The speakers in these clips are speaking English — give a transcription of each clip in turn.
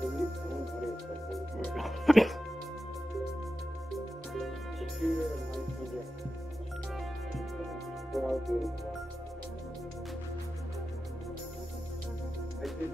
I did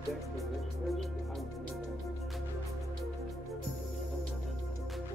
that for this person.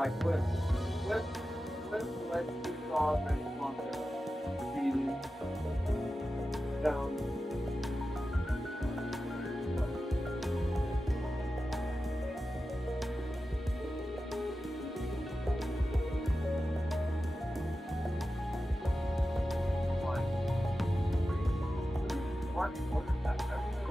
by clip. Clip, clip lets you saw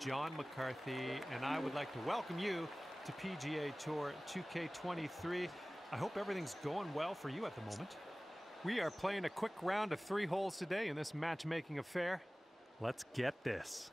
John McCarthy, and I would like to welcome you to PGA Tour 2K23. I hope everything's going well for you at the moment. We are playing a quick round of three holes today in this matchmaking affair. Let's get this.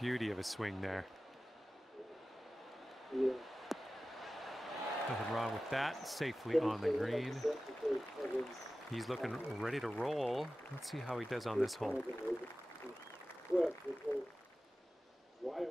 Beauty of a swing there. Nothing wrong with that. Safely on the green. He's looking ready to roll. Let's see how he does on this hole. Well, because why laugh?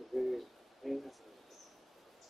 Okay, and this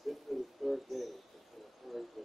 is the third day. This is the third day.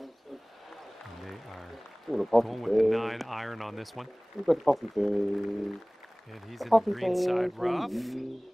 One, two, And they are Ooh, the puppy going with nine iron on this one. Look at puppy face. And he's in the green side rough.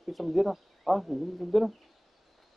Get some dinner. Huh? You need some dinner?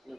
We're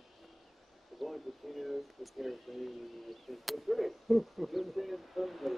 going to continue to care for you. It's great. You're saying somebody.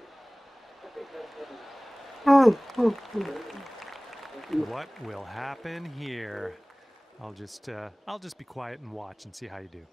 I think that's What will happen here? I'll just uh, I'll just be quiet and watch and see how you do.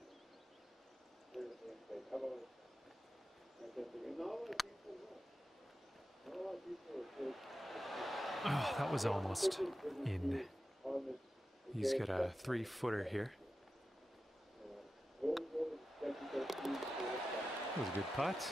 Oh, that was almost in. He's got a three footer here. That was a good putt.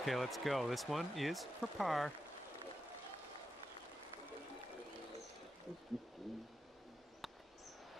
Okay, let's go. This one is for par.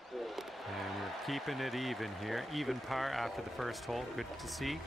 And we're keeping it even here. Even par after the first hole. Good to see.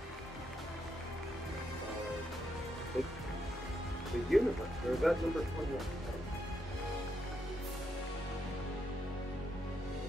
the universe, or number 21?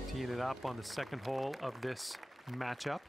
Teeing it up on the second hole of this matchup.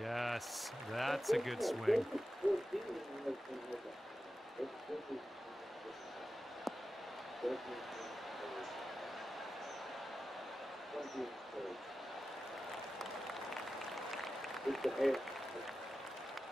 Yes, that's a good swing.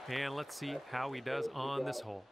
And let's see how he does on this hole.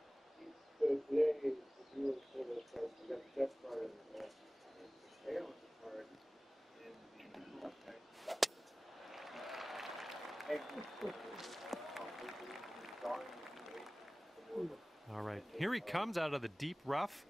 All right, here he comes out of the deep rough.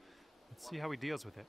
Let's see how he deals with it.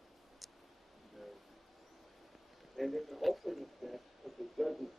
And then the opening set of the judges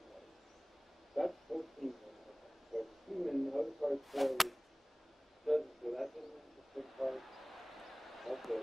that's fourteen. So two and the other part for judges, so that's an interesting part. Okay,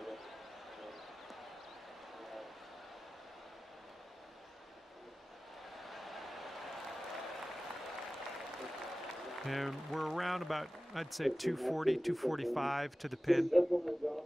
yeah. And we're around about, I'd say 240, 245 to the pin. That's what my God.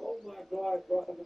Oh my God, brother.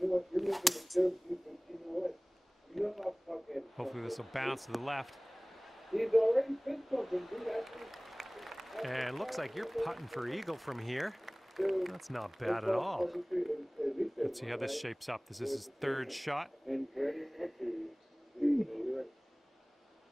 You know what, you're making a joke, you can, you know what? You know how fucking. Hopefully this will bounce to the left. He's already fit something, dude. That's And looks like you're putting for eagle from here. That's not bad at all. Let's see how this shapes up. This is his third shot. And very happy. You're right.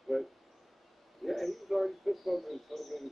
But yeah, he's already fit something. something.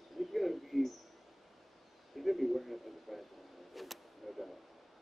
He's. He's gonna be wearing it in the back. No doubt.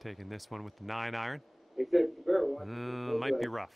Taking this one with the nine iron. Except. Uh, might be rough.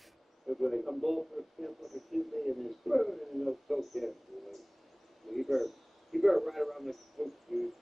When they come ball for a stamp and then and they'll so careful. Like, well, you better, better ride around like a dude.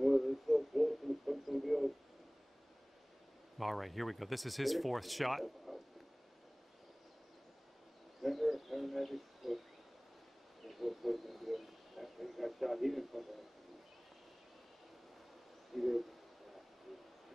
Good. All right, here we go. This is his fourth shot. Remember,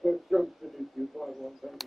five one time.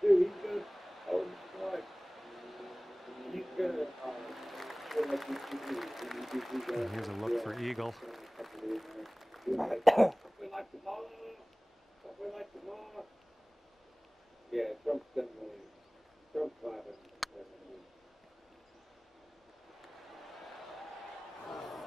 Dude, he's gonna. Oh my God. He's gonna. Uh, feel like he's he's gonna- he's And here's a look for eagle. we like the law. We like the law. Yeah, Trump's definitely. Trump's vibing. definitely.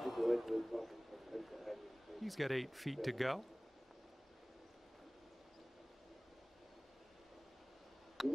People like to talk from like the heavy- He's got eight feet to go. Ooh, he's a nerd. And that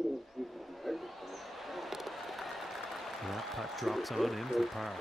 putt drops on in for par.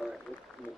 All right, let's move.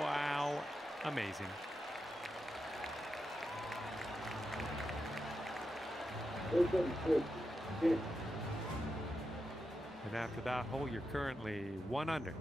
Wow, amazing. There's some good. Yeah. And after that hole, you're currently one under.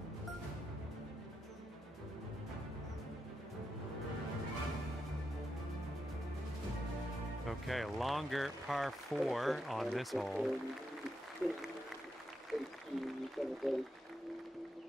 Okay, longer par four on this hole.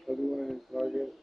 Everywhere in Target.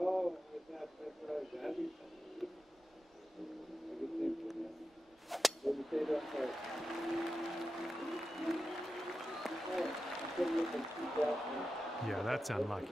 Oh, that's. Yeah, that's unlucky.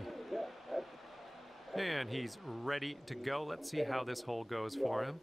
And he's ready to go. Let's see how this hole goes for him.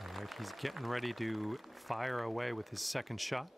All right, he's getting ready to fire away with his second shot.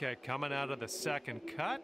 Okay, coming out of the second cut.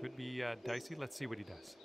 Could be uh, dicey. Let's see what he does.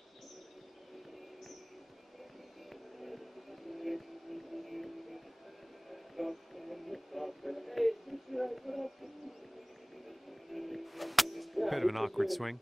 Bit of an awkward swing.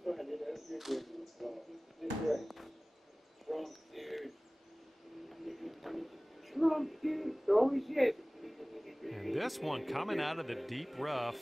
And this one coming out of the deep rough.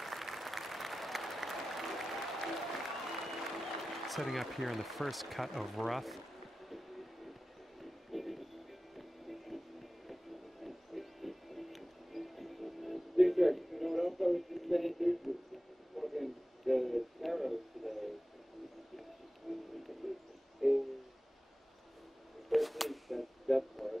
That's death card.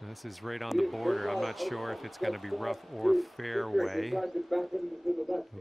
And This is right on the border. I'm not sure if it's going to be rough or fairway.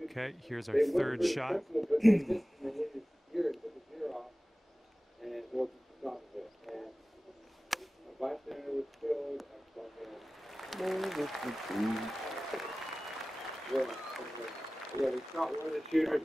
Okay, here's our third shot. Yeah, we shot one of the shooters.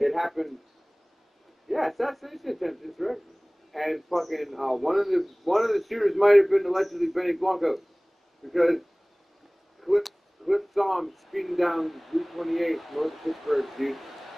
It happened. Yeah, assassination attempt is right. And fucking uh, one of the one of the shooters might have been allegedly Benny Blanco, because Cliff Cliff saw him speeding down Route 28 north of Pittsburgh, dude.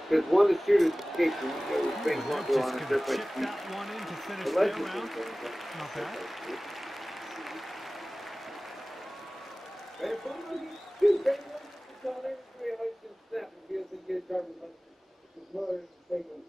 Because one of the shooters escaped and it was Benny Blanco on a going dirt bike. that one in to finish their Allegedly. round. Not bad. Benny Blanco, dude, Benny Blanco is telling everybody how he's snap if he doesn't get a driver's license. His mother is taking You've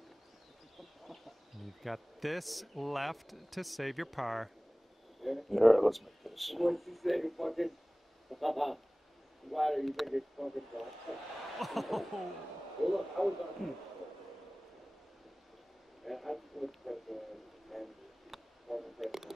Got this left to save your par. All right, let's make this.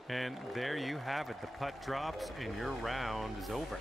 And there you have it. The putt drops and your round is over.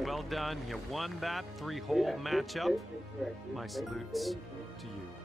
Well done. You won that three-hole matchup. My salutes to you.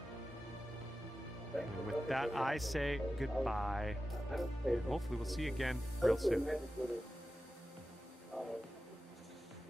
And with that, I say goodbye. And hopefully, we'll see you again real soon. Magic would have.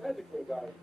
Magic would have got it.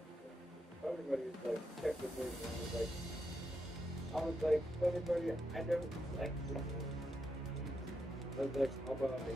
Everybody was like, checked the movie and was like, I was like, everybody, I never like. I was like, how about I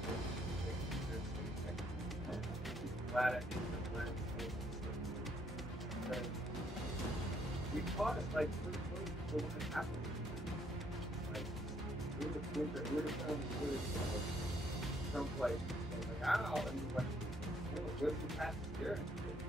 glad I didn't learn We caught it like when happened someplace. Like I don't know, like you know, just the past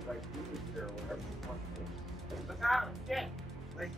like here or whatever you want like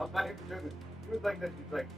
I'm not even joking. She was like that. She's like,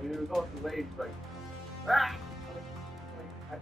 and it was all delayed. She's like, ah. Like, I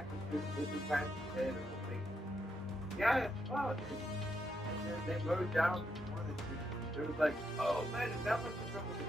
to this is head. Yeah, it's. And then they rode down. It was like, oh man, that was the trouble?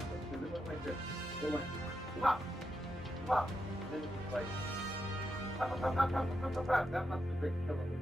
time because it went like this. It went pop, pop, and then it's like pop, pop, pop, pop, pop, pop, pop. That must have been killing.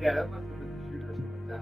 Yeah, that must have been the shooter or something like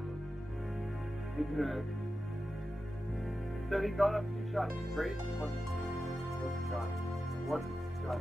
so he got up two shots, great one shot, one shot.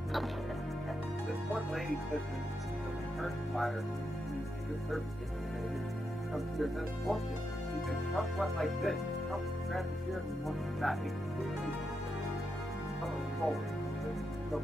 This one lady said to me, the first fire, you see the surface, comes here, that's bullshit. Because Trump went like this helps the transfer once it's not included. Coming forward, so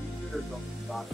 you shooters don't stop.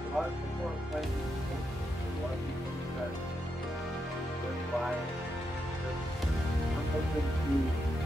A lot of people are playing a lot of people that they're fine. I'm hoping to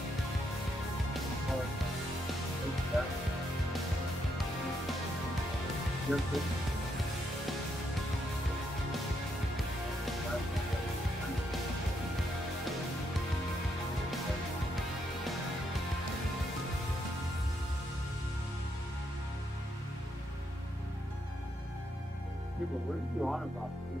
you on about you?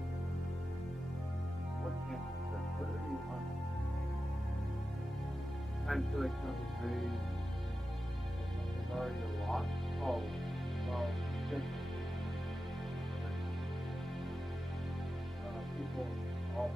What can't you say? What are you on? I feel like something's very, something's already lost. Oh, well, just, uh, people, all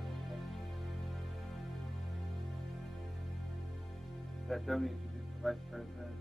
that Germany introduced the vice president.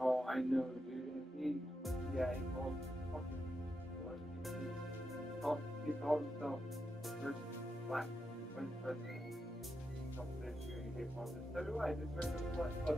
Oh, I know, dude. Yeah, he told me.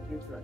This right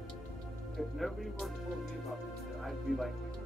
if nobody were to tell me about this shit I'd be like this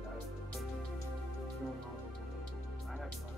what's going on I have fun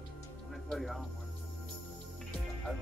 when I tell you I don't want to I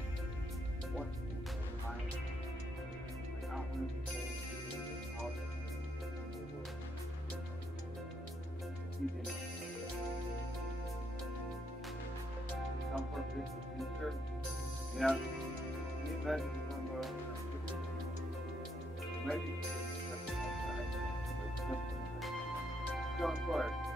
don't want to be I I don't want to be told all that. He didn't. Some for this future. You know, you imagine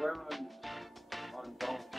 Where on on Donald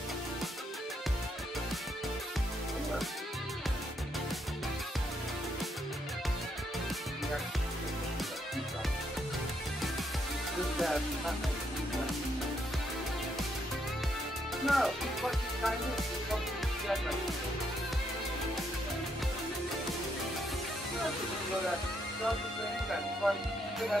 Yeah,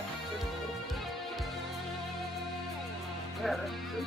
that's that's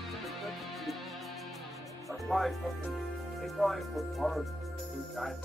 that's probably fucking. They probably were borrowed those guys.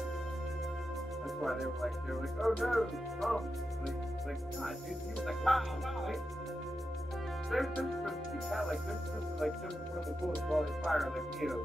That's why they were like, they were like, oh no, Trump. Like, like, dude, he was like, wow, wow, like, they're, they're be cat, like, they're supposed to, like, bullets while they fire, like, you know.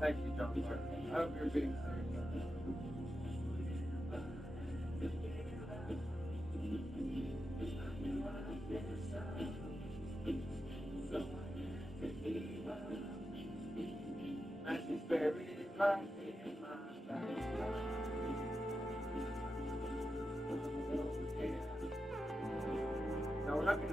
Thank you, John. I hope you're being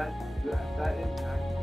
That that that actually.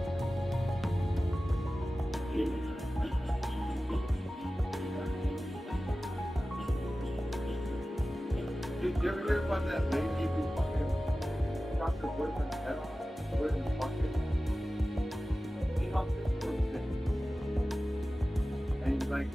Did you ever hear about that lady who fucking shot her boyfriend's head off his bucket? He her for sick. And he's like,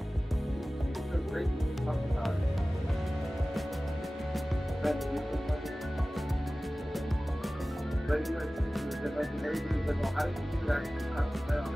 how you do? How do that?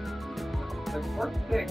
Like, what's sick?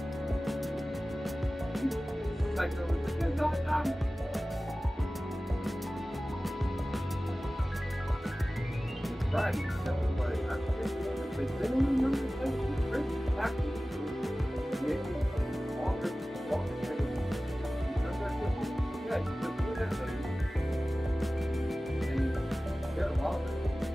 Like, like, it's all done.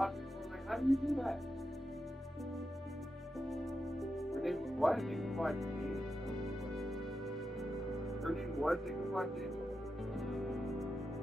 Lot of like, how do you do that? Her name was Ichabod James. Her name was Ichabod James.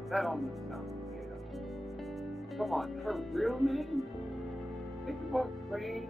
That almost sounds made up. Come on, her real name? Ichabod Crane?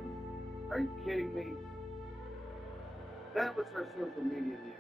Are you kidding me? That was her social media name.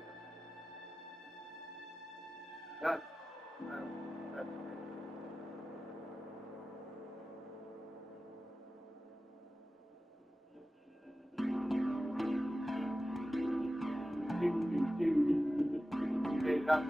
That's, I don't know, that's crazy. That's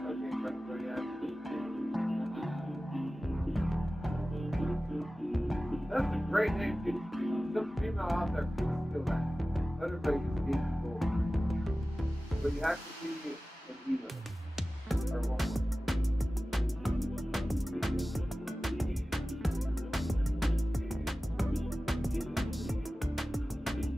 a great name. Some female out there could steal that. Everybody just needs to. But you have to be an email. Or one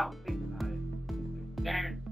Rich is like, I'll think about it. Darn.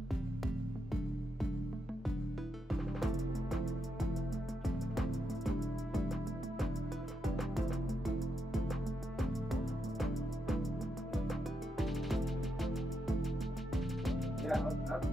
Yeah, that's, that's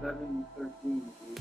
seven thirteen, dude.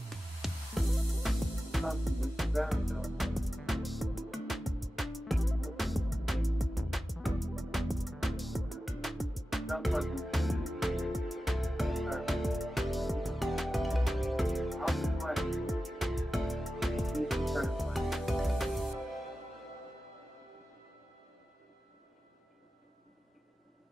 Something the battery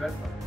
Red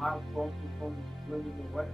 Wait, Miles Bolton from swimming the what?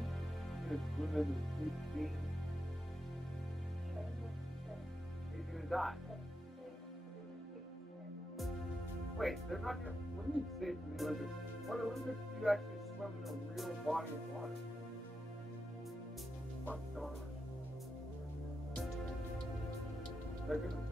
He's gonna the sweet. He's gonna die. Wait, they're not gonna. What do you say from the Olympics? What Olympics do you actually swim in a real body of water? What's going on? They're gonna.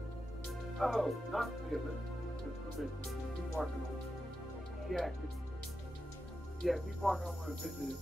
Oh, not the Olympics. it's The Olympics. Keep walking on. Yeah, keep- yeah, aren't gonna want to visit.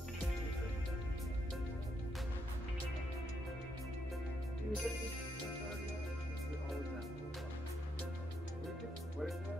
What is that?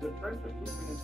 The French are keeping it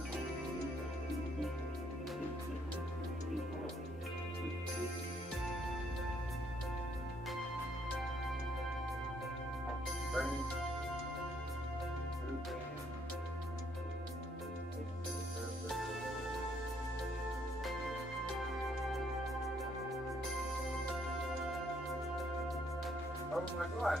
Oh my god.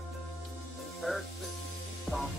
Song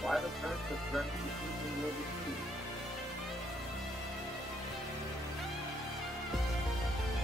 Why the is to keep in Liberty Sea?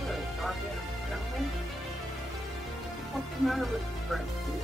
What a goddamn? What's the matter with the French, dude?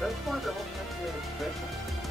That's why the whole country is special.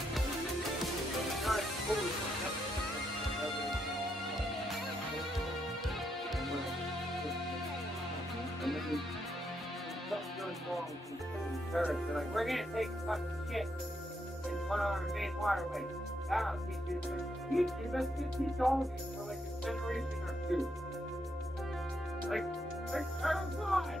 Like, like, oh god!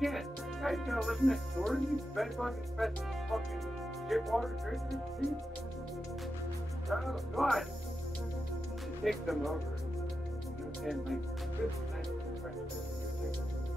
Shit, guys gonna live next door to you? Bed fucking shit water drinking shit? Oh god! It takes them over. You know, and like, good nice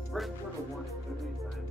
Britain sort won it so many times.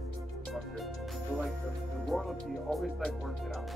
So like the, the royalty always like worked it out.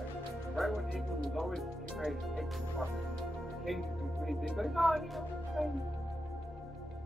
Right, right when England was always getting ready to take the fucker, the be like, oh, you know, um,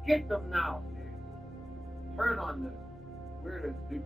get them now, dude. Turn on this weirdest dude.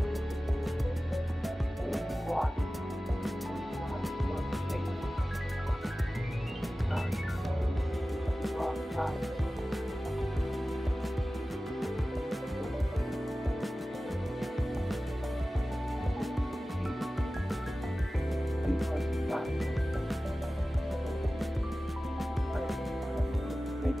Here's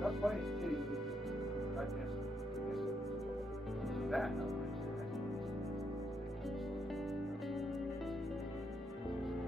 that's too. I guess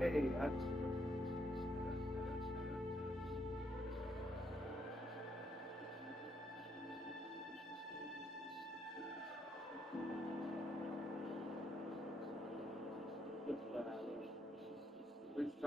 Hey, that's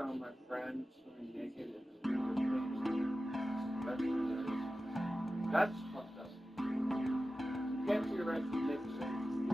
Found my friend swimming naked in the river. That's, fucked up. You can't be arrested naked.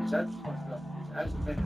That's fucked up. As a man.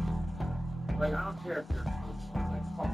Like, I don't care if you're like, fuck.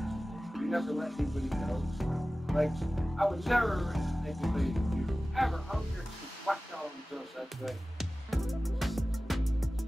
You never let anybody know. Like, I would never arrest anybody you ever. I don't care if you whack all themselves that way.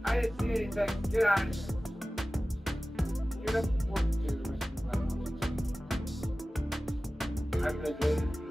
I didn't see anything. Get out of here. I'm gonna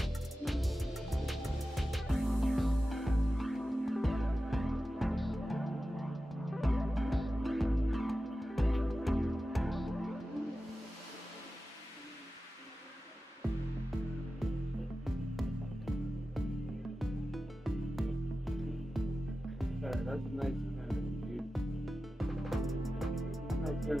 What's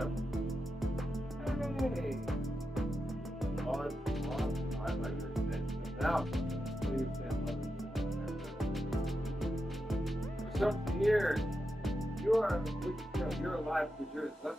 up? Hey! Oh, it's. I what you? So here, you are, you're alive because you're a sucker.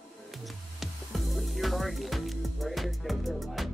Year are you? Right here? You're alive.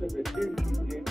Took a two, you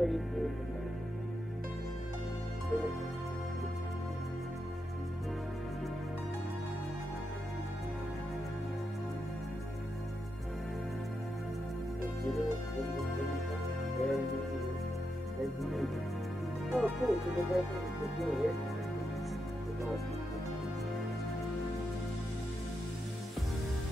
He's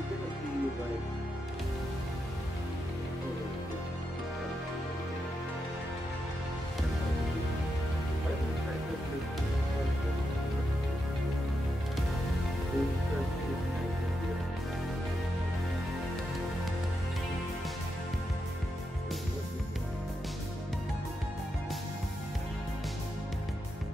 gonna be like.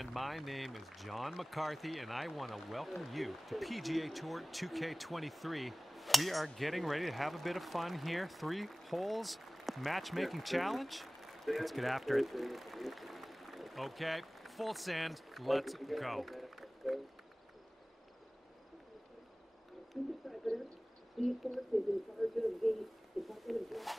Friend. My name is John McCarthy, and I want to welcome you to PGA Tour 2K23. We are getting ready to have a bit of fun here. Three holes, matchmaking challenge. Let's get after it. Okay, full send. Let's go.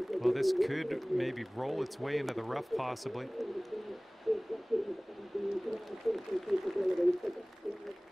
Mr. President, Steve Force is in charge of the Department of Justice and the Secret Service and our association. Well, this could maybe roll its way into the rough, possibly.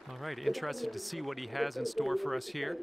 All right, interested to see what he has in store for us here.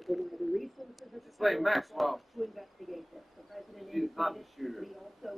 Maxwell. To investigate this. The president He's not the shooter. that he also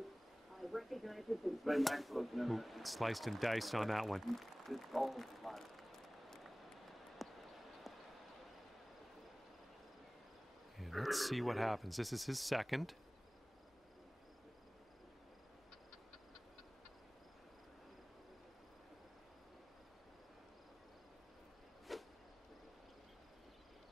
recognizes that Play Maxwell's Ooh, sliced and diced on that one. It's all live. And let's see what happens. This is his second.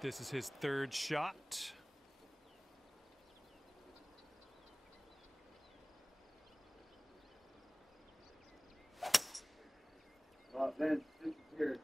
This is his third shot. Uh, then this is here.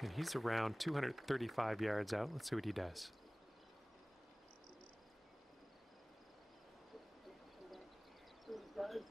And he's around 235 yards out. Let's see what he does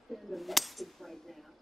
send a message right now.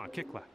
kick left.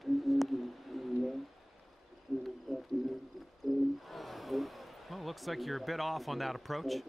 Well, looks like you're a bit off on that approach.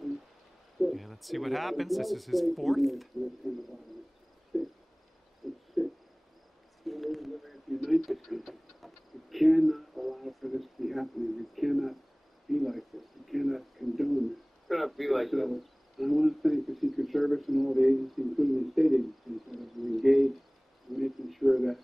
And let's see what happens. This is his fourth. You cannot allow for this to be happening. It cannot be like this. You cannot condone this. It's gonna be like so, this. I want to thank the Secret Service and all the agencies, including the state agencies, that have been engaged in making sure that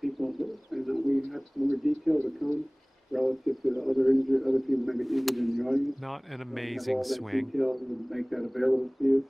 people, and that we have some more detail to come relative to the other injured, other people maybe injured in the audience. Not an We'll have amazing all that swing. Detail and make that available to you.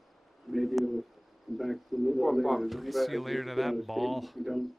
Maybe it'll come back to a little Four later. See you later to that ball. If you don't,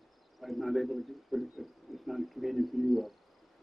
I'm not able to, get- if it's not convenient for you all.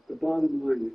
The bottom line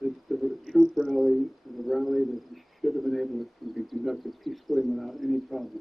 is, the, the Trump rally was a rally that should have been able to be conducted peacefully without any problem.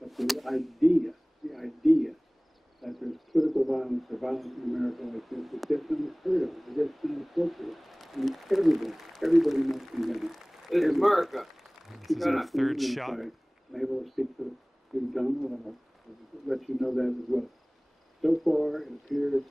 But the idea, the idea that there's political violence or violence in America like this is just unheard of. It's just not appropriate. And everybody, everybody must condemn it. It's America. This is our third shot. I'm able to speak to, to Donald, and I'll let you know that as well. So far, it appears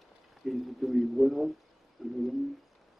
he's doing well, number one.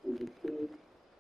Number two,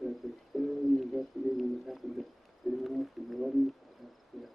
that they're thoroughly investigating what happened to anyone else in the audience. That's, yeah.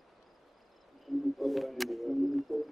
Someone put out in the film report.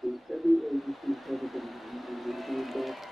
And every agency has been, and they're going back.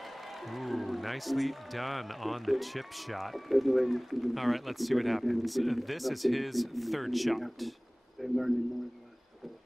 Ooh, nicely done on the chip shot. Federal agencies and All right, let's see what happens. Uh, this is his third shot. They learned more the last couple.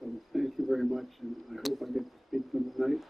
So thank you very much, and I hope I get to speak to them tonight.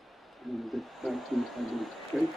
and get back to inside the okay?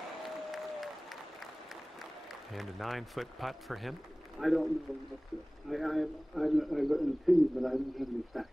And a nine foot putt for him. I don't know what to, I, I have, I have, I have an opinion, but I don't have any facts.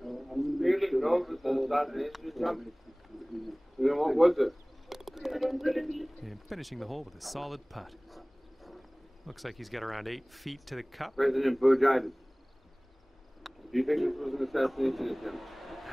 So I'm gonna You make didn't sure. know that if it's on the all side of of the that- engine, all Chuck? makes sense. Then what was it? And finishing the hole with a solid putt. Looks like he's got around eight feet to the cup. President Bojiden. Do you think this was an assassination attempt?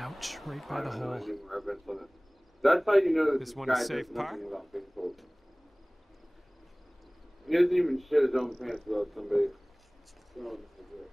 Ouch, right by the hole. any more evidence on it. That's how you know that This this, one guy is safe par? nothing without being. He doesn't even shit his own pants without somebody throwing him to do it.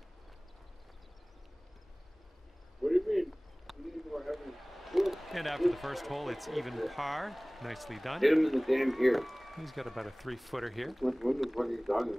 What do you mean? You need more evidence. Look, And after the first hole, it's even par. Nicely done. Hit him in the damn ear. He's got about a three footer here. What, what are you talking?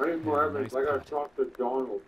I need more Yeah, evidence. nice I gotta putt. talk to Donald.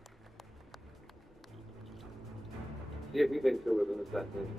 See if he thinks it was an assassination.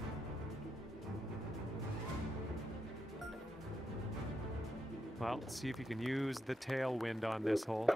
Well, see if you can use the tailwind on this hole.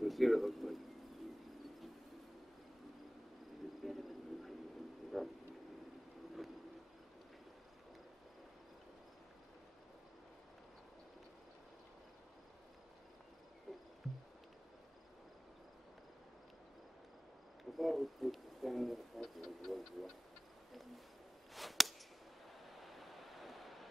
Let's see what it looks like. Yeah. I thought it was supposed to stand in the parking lot, it was, yeah.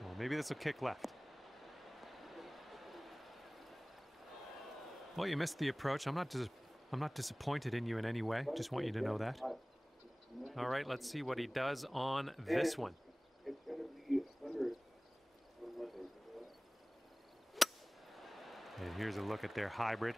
Well, maybe this will kick left. Well, you missed the approach. I'm not dis- I'm not disappointed in you in any way. Just want you to know that. All right, let's see what he does on this one. It's gonna be a hundred on Monday. And here's a look at their hybrid.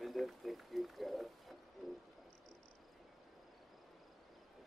Mendez, thank you, guys.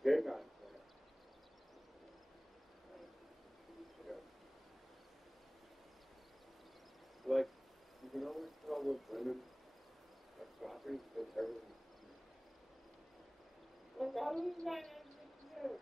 Like, you can always tell with women are shopping because everything. Well, how do you guys do?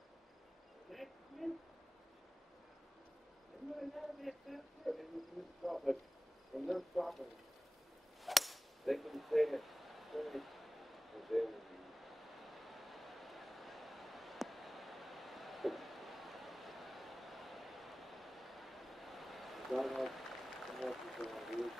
Next year? I'm gonna never get that good. And you can shop, like, when they're shopping, they can say it. Say it. Or they will be. God knows what going. You-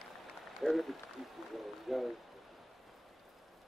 They're gonna be people going. You gotta.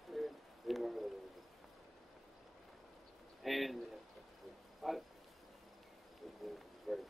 They they are a little. And to is very.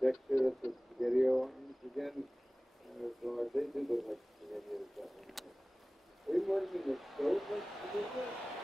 Dexter, that's a spaghetti arms again. They did look like spaghetti or something. Are you working the stove like spaghetti?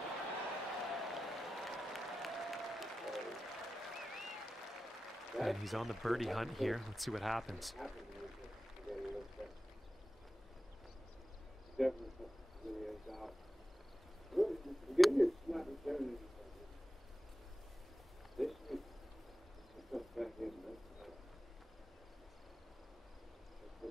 And he's on the birdie hunt here. Let's see what happens.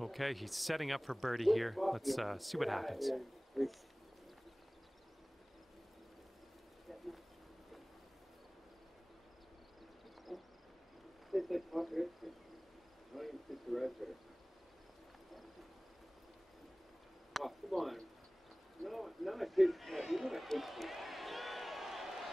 Okay, he's setting up for birdie here. Let's uh, see what happens. Come on. No, no, I did. You know I did.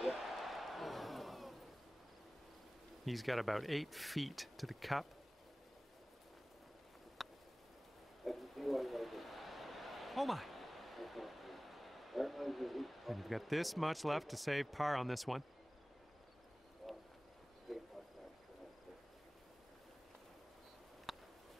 Yeah. He's got about eight feet to the cup. Oh my! Not And you've got this much left to save par on this one.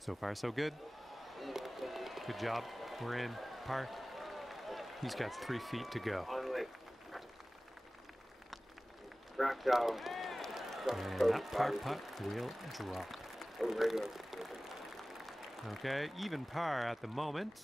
So far, so good. Good job. We're in par. He's got three feet to go. And that par putt will drop. Okay, even par at the moment.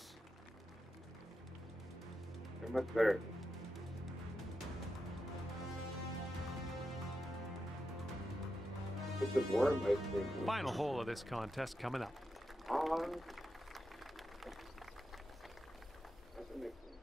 Much better. Final hole of this contest coming up. On. That can make sense.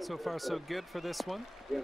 So far, so good for this one. Yeah,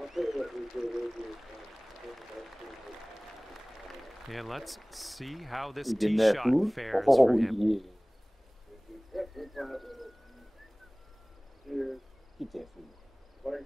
I'll tell you what we do. We'll do. um, And let's see how this tee shot food? fares Oh, for him. yeah. And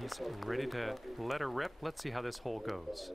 he's ready to let her rip. Let's see how this hole goes.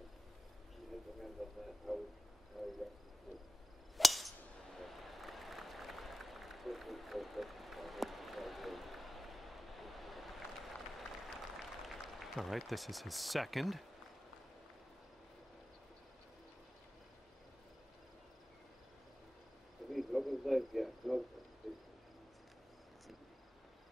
All right, this is his second.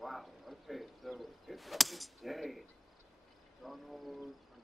Wow, okay, so it's a big day. Donald Trump.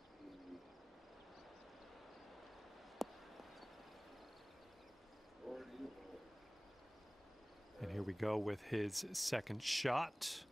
Already And here we go with his second shot.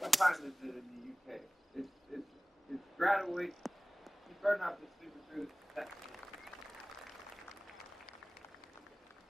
What time is it in the UK? It's it's it's sleeping through that.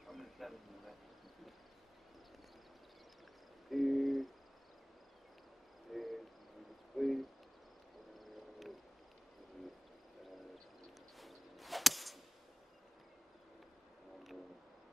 I'm gonna send him a message. Dude, please.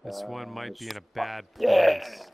This one Uh, might be in a fuck bad place. Yes.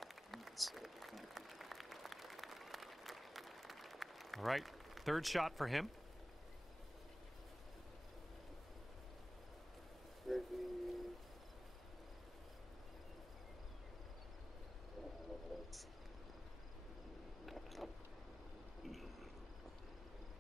All right, third shot for him.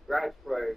Gratz probably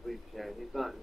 asleep, Shan. He's not.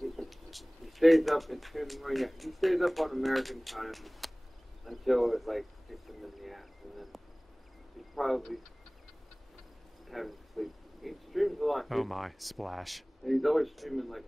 He, he stays up at two morning. He stays up on American time until it like kicks him in the ass, and then he's probably having sleep. He streams a lot. Oh my, splash. And he's always streaming like.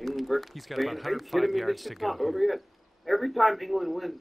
England versus He's got Spain. about 105 kidding yards to go over yet. Every time England wins,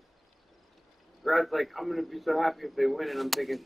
Brad's like, I'm gonna be so happy if they win, and I'm thinking,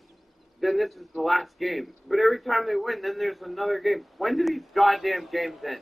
then this is the last game. But every time they win, then there's another game. When do these goddamn games end?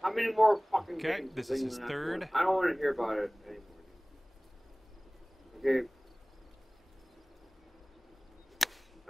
How many more fucking Okay, games? this is his to third. I don't want to hear about it anymore. Okay.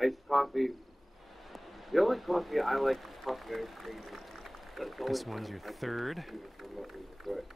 Iced coffee. The only coffee I like is coffee ice cream. That's This one's your third. do this remotely with it.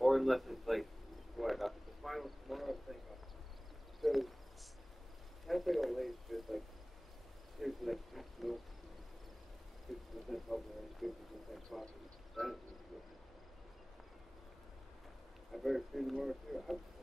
Or unless it's like, what, the final tomorrow thing. So, Au Lait is just like, here's like half milk, 50% bubble and 50% coffee. That is. I better stream tomorrow too.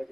Hmm,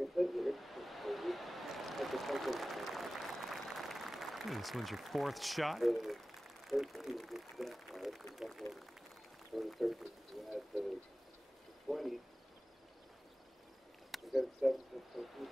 foot fifty.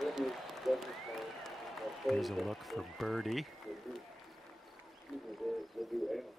Then you seven foot. Here's a look for birdie. Excuse me, they, they do ale.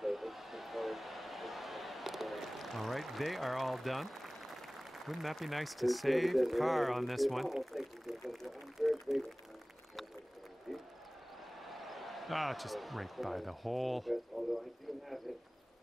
So that's the part. All right, they are all done. Wouldn't that be nice to save par on this one? Ah, just right by the hole.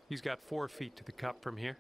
He's got four feet to the cup from here.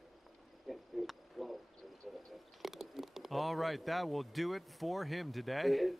All right, that will do it for him today.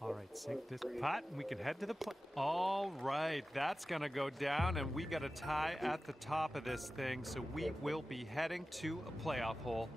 All right, sink this putt, and we can head to the. All right, that's gonna go down, and we got a tie at the top of this thing, so we will be heading to a playoff hole.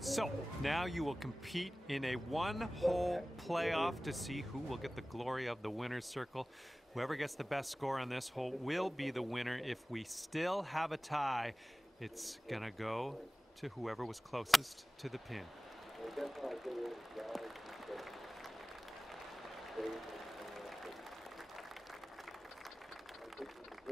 So now you will compete in a one-hole playoff to see who will get the glory of the winner's circle. Whoever gets the best score on this hole will be the winner. If we still have a tie, it's gonna go to whoever was closest to the pin.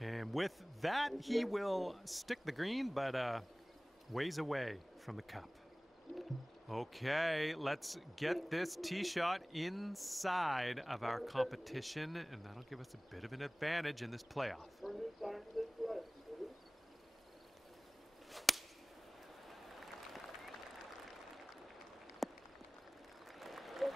And with that, he will stick the green, but uh, ways away from the cup. Okay, let's get this tee shot inside of our competition, and that'll give us a bit of an advantage in this playoff.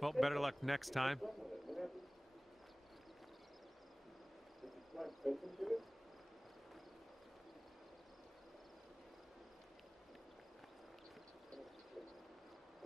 Well, better luck next time.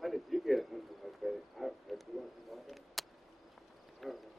How did you get something like that? I, I, you want something like that? I don't know.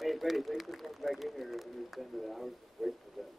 Hey, Betty, thanks for coming back in here and understanding that I was just waiting for that.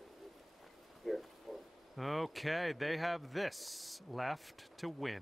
Here, hold on. Okay, they have this left to win.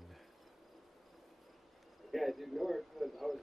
Yeah, dude, no worries, I was, I was,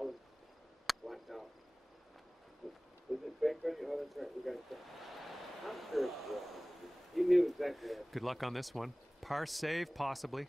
I was blacked out. Was it fake Betty? Oh, that's right, we got to I'm sure it's real. He knew exactly. How. Good luck on this one. Par save, possibly.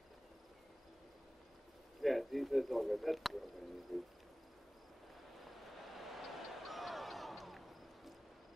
Yeah, see, that's all good. That's real, man. dude.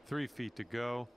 Three feet to go.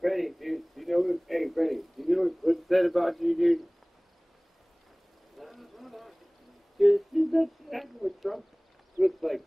Freddie, dude, do you know what? Hey, Freddie, you know what Cliff said about you, dude? Dude that's happened with Trump. Cliff's like,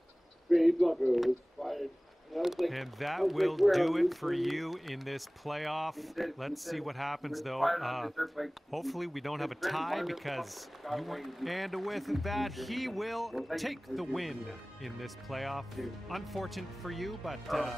Freddie Blanco was fired. And like, And that was like, will do it for you in this playoff. said- Let's see what happens, though. Uh, the dirt bike. hopefully, we don't have a tie because you Scott won. Wayne. And with that, he will take the win in this playoff. Unfortunate for you, but Oh, uh,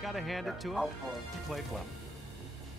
gotta hand it to him. I'll call him. He played well.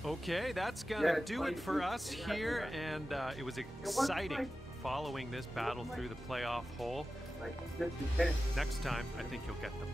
Okay, that's gonna do it for us here, and uh, it was exciting following this battle through the playoff hole. Like, 50 10. Next time, I think you'll get them.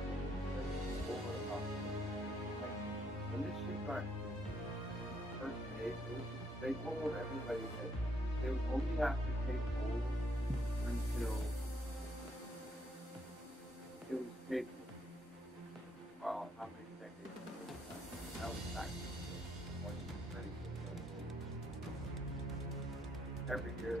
Every year,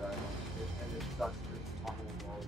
and it sucks this awful world.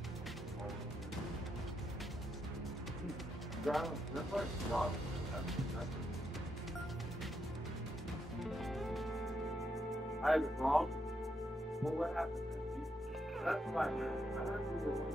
Ground, that's I have wrong. Well, what happened? That's what I